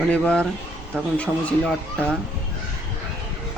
শনিবার তখন সময় ছিল আটটা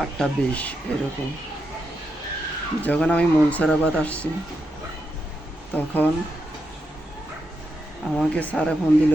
আটটা বিশ, এরকম। যখন আমি মনসারাবাদ আসছি, তখন আমাকে স্যারে ফোন দিল,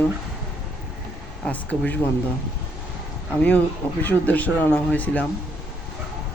আজকে অফিস বন্ধ। আমি অফিসের উদ্দেশ্যে রওনা হয়েছিলাম,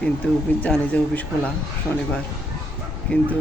কিন্তু অফিস জানি যে অফিস খোলা শনিবার, কিন্তু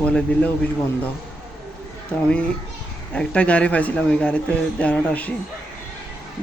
বলে দিলে অফিস বন্ধ। তো আমি একটা গাড়ি পাইছিলাম, ওই গাড়িতে দেওয়াটা আসি।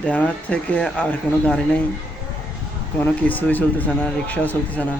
দেওয়ার থেকে আর কোনো গাড়ি নেই। কোনো কিছুই চলতেছে না, রিক্সাও চলতেছে না।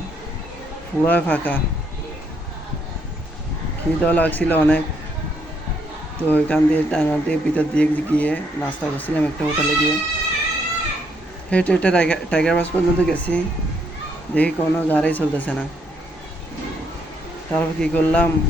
পুরাই ফাঁকা। খিদেও লাগছিল অনেক। তো ওইখান দিয়ে ডানার দিয়ে ভিতর দিয়ে গিয়ে নাস্তা করছিলাম একটা হোটেলে গিয়ে। হেঁটে হেঁটে টাইগার টাইগার বাস পর্যন্ত গেছি। দেখি কোনো গাড়ি চলতেছে না। তারপর কী করলাম?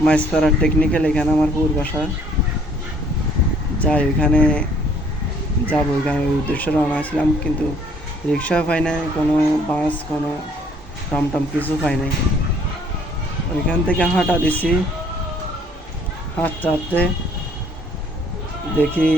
মাইসপাড়ার টেকনিক্যাল এখানে আমার পুর বাসা যাই ওইখানে যাব। ওইখানে ওই উদ্দেশ্যে রওনা ছিলাম কিন্তু রিক্সা পাই নাই, কোনো বাস, কোনো টমটম কিছু পাই নাই। ওইখান থেকে হাঁটা দিছি। হাঁটতে হাঁটতে দেখি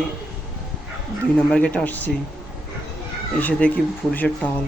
দুই নম্বর গেটে আসছি। এসে দেখি পুলিশের টহল।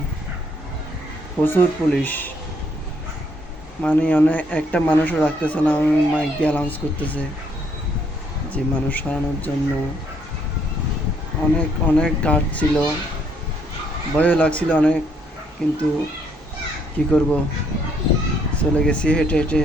প্রচুর পুলিশ। মানে অনেক, একটা মানুষও রাখতেছে না মাইক দিয়ে অ্যানাউন্স করতেছে। যে মানুষ সরানোর জন্য অনেক অনেক গার্ড ছিল। ভয়ও লাগছিল অনেক, কিন্তু কি করব? চলে গেছি হেঁটে হেঁটে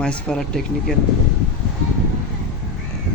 মাইসপাড়ার টেকনিক্যাল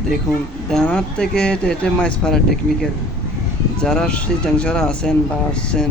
দেখুন দেওয়ার থেকে হেঁটে হেঁটে মাইসপাড়ার টেকনিক্যাল যারা সিটাংসারা আছেন বা আসছেন,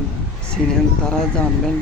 চিনেন, তারা জানবেন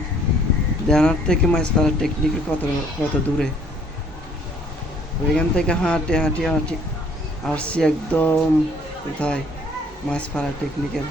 দেওয়ার থেকে মাইসপাড়ার টেকনিক্যাল কত কত দূরে। ওইখান থেকে হাঁটে, হাঁটি হাঁটি আসছি একদম কোথায়? মাছ মাছপাড়া টেকনিক্যাল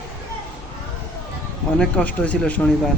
অনেক কষ্ট হয়েছিল শনিবার।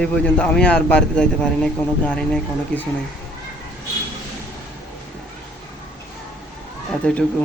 এই পর্যন্ত আমি আর বাড়িতে যাইতে পারি নাই, কোনো গাড়ি নেই, কোনো কিছু নেই। এতটুকু।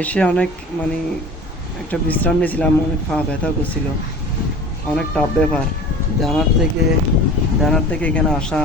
এসে অনেক মানে একটা বিশ্রাম নিয়েছিলাম, অনেক পা ব্যথা করছিল, অনেক টাফ ব্যাপার। জানার থেকে জানার থেকে এখানে আসা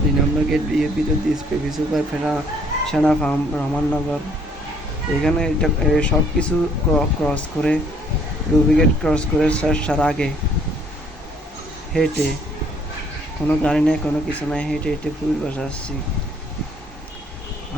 দুই নম্বর গেট ভিতর দিয়ে পেপি সুপার ফেরা সেনা ফার্ম রহমাননগর এখানে এটা সব কিছু ক্রস করে রুবি গেট ক্রস করে সার আগে হেঁটে, কোনো গাড়ি নেই, কোনো কিছু নাই, হেঁটে হেঁটে ফুল বসে আসছি।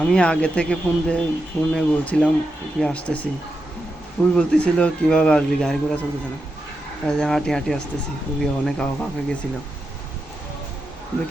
আমি আগে থেকে ফোন ফোনে বলছিলাম কি আসতেছি। ফুল বলতেছিল, কীভাবে আসবি? গাড়ি ঘোড়া চলতেছে না। হাঁটি হাঁটি আসতেছি। খুবই অনেক অবাক হয়ে গেছিল।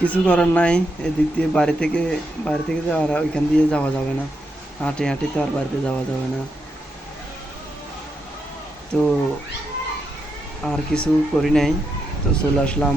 কিছু করার নাই। এদিক দিয়ে বাড়ি থেকে বাড়ি থেকে যাওয়া ওইখান দিয়ে যাওয়া যাবে না। হাঁটে হাঁটে তো আর বাড়িতে যাওয়া যাবে না। তো আর কিছু করি নাই। তো চলে আসলাম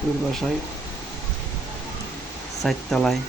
তোর বাসায়, চারতলায়।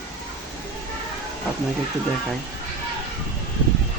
আপনাকে একটু দেখাই।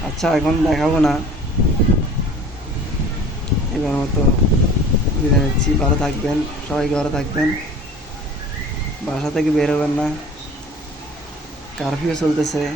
আচ্ছা এখন দেখাবো না। এবার মতো বিদায় নিচ্ছি। ভালো থাকবেন, সবাই ঘরে থাকবেন। বাসা থেকে বের হবেন না। কারফিউ চলতেছে।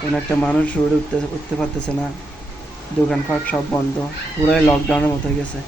কোনো একটা মানুষ রোডে উঠতে উঠতে পারতেছে না। দোকানপাট সব বন্ধ। পুরাই লকডাউনের মতো হয়ে গেছে।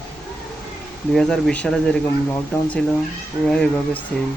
দুই হাজার বিশ সালে যেরকম লকডাউন ছিল, পুরাই এভাবে সেম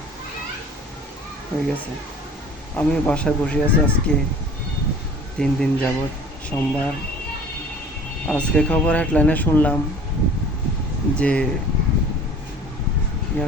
হয়ে গেছে। আমি বাসায় বসে আছি আজকে। তিন দিন যাবৎ, সোমবার। আজকে খবর হেডলাইনে শুনলাম যে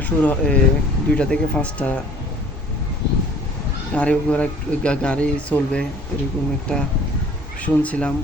শুরু দুইটা থেকে পাঁচটা। গাড়ি ঘোড়া গাড়ি চলবে, এরকম একটা শুনছিলাম।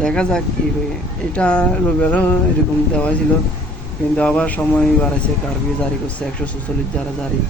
দেখা যাক কি এটা রবিবারও এরকম দেওয়া ছিল, কিন্তু আবার সময় বাড়াইছে কারফিউ জারি করছে, একশো চল্লিশ যারা জারি।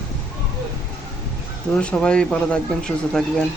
তো সবাই ভালো থাকবেন, সুস্থ থাকবেন,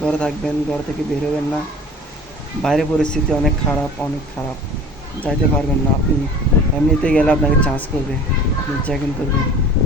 ঘরে থাকবেন, ঘর থেকে বের হবেন না। বাইরে পরিস্থিতি অনেক খারাপ অনেক খারাপ। যাইতে পারবেন না আপনি। এমনিতে গেলে আপনাকে চান্স করবে চেক করবে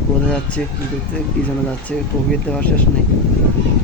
বোঝা যাচ্ছে কী করতে কী জন্য যাচ্ছে কোভিড দেওয়ার শেষ নেই।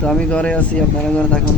তো আমি ঘরে আছি, আপনারা ঘরে থাকুন।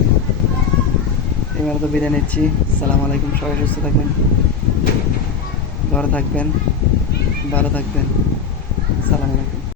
এবার তো বিদায় নিচ্ছি। সালাম আলাইকুম, সবাই সুস্থ থাকবেন। ঘরে থাকবেন, ভালো থাকবেন।